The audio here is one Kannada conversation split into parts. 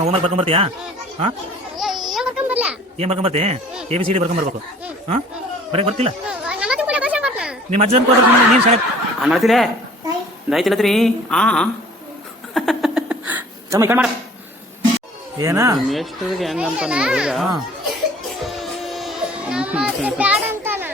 ಹೋಮ್ವರ್ಕ್ ಹಾಂ? ಏನ್ ಎ ಬಿ ಸಿ ಡಿ ಬರ್ಕೊಂಬರ್ಬೇಕು ಹಾಂ? ಬರೀ ಬರ್ತಿಲ್ಲ? ನಿಮ್ಮ ಅಜ್ಜನ್ ಕೊಡ್ರಿ ನೀನು ಶಾಲೆ ದಯತಿಲ್ಲತ್ರಿ ಆ ಮಾಡ. ಏನಾ? ಹೆಂಗಂತ ಅಂತಾನ.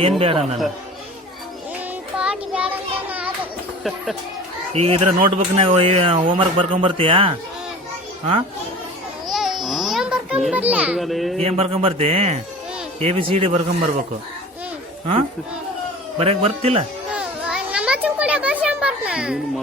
ಏನು ಬೇಡ ನಾನು ಈಗ ಇದ್ರ ನೋಟ್ಬುಕ್ನಾಗ ಹೋಮ್ವರ್ಕ್ ಬರ್ಕೊಂಬರ್ತೀಯಾ ಬರ್ತೀಯಾ? ಏನ್ ಬರ್ಕೊಂಬರ್ತಿ ಎ ಬಿ ಸಿ ಡಿ ಬರ್ಕೊಂಬರ್ಬೇಕು ಹಾಂ ಬರೆಯಕ್ಕೆ ಬರ್ತಿಲ್ಲ?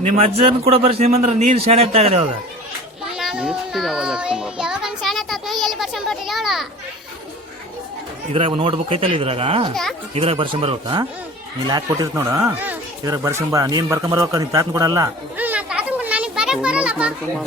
ನಿಮ್ಮ ಅಜ್ಜನ ಕೂಡ ಬರ್ಸಿ ನಿಮ್ಮಂದ್ರೆ ನೀನು ಶಾಣೆ ಆಗ್ತಾಗಲ್ಲ ಅವಾಗ ಇದ್ರಾಗ ನೋಡ್ಬೇಕು ಐತಲ್ಲ ಇದ್ರಾಗ? ಇದ್ರಾಗ ಬರ್ಸ್ಕೊಂಬರ್ಬೇಕಾ ನೀನು ಯಾಕೆ ಕೊಟ್ಟಿರ್ತ ನೋಡ. ಇದ್ರಾಗ ಬರ್ಸ್ಕೊಂಬ ನೀನು ಬರ್ಕೊಂಬರ್ಬೇಕಾ ನಿನ್ನ ತಾತನ ಕೊಡಲ್ಲ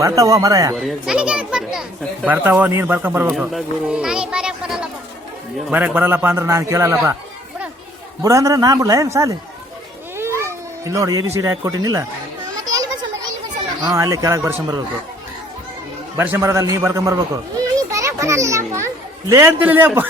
ಬರ್ತಾವ ಮರಯ? ಬರ್ತಾವ ನೀನು ಬರ್ಕೊಂಬರ್ಬೇಕು ಬರ್ಬೇಕು. ಬರಕ್ ಬರಲ್ಲಪ್ಪ. ಅಂದ್ರೆ ನಾನು ಕೇಳಲ್ಲಪ್ಪ. ಬಿಡು. ಅಂದ್ರೆ ನಾ ಬಿಡ್ಲ? ಏನ್ ಸಾಲಿ? ಇಲ್ಲ ನೋಡಿ ಎ ಬಿ ಸಿ ಡಿ ಹಾಕಿ ಕೊಟ್ಟಿನಿಲ್ಲ ಹಾ ಅಲ್ಲೇ ಕೆಳಗೆ ಬರ್ಸ್ಕೊಂಬರ್ಬೇಕು ಬರ್ಸ್ಕೊಂಬರೋದಲ್ಲಿ ನೀ ಬರ್ಕೊಂಬರ್ಬೇಕು ಲೇ ಅಂತಿಲ್ಲ ಲೇಪ್ಪ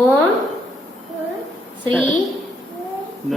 ಓಂ. ಶ್ರೀ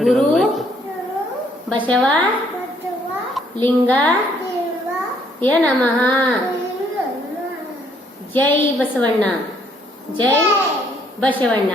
ಗುರು ಬಸವ? ಲಿಂಗ? ಯ ನಮಃ ಜೈ ಬಸವಣ್ಣ. ಜೈ ಬಸವಣ್ಣ.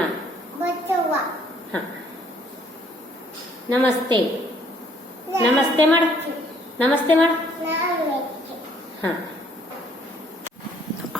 ನಮಸ್ತೆ. ನಮಸ್ತೆ ಮಾಡ. ನಮಸ್ತೆ ಮಾಡ. ಹಾ.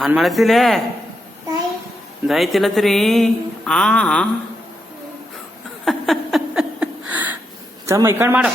ಆನ್ ದಯ ತಿಲತ್ರಿ ಆ. ಚಮ್ಮ ಈ ಕಡೆ ಮಾಡ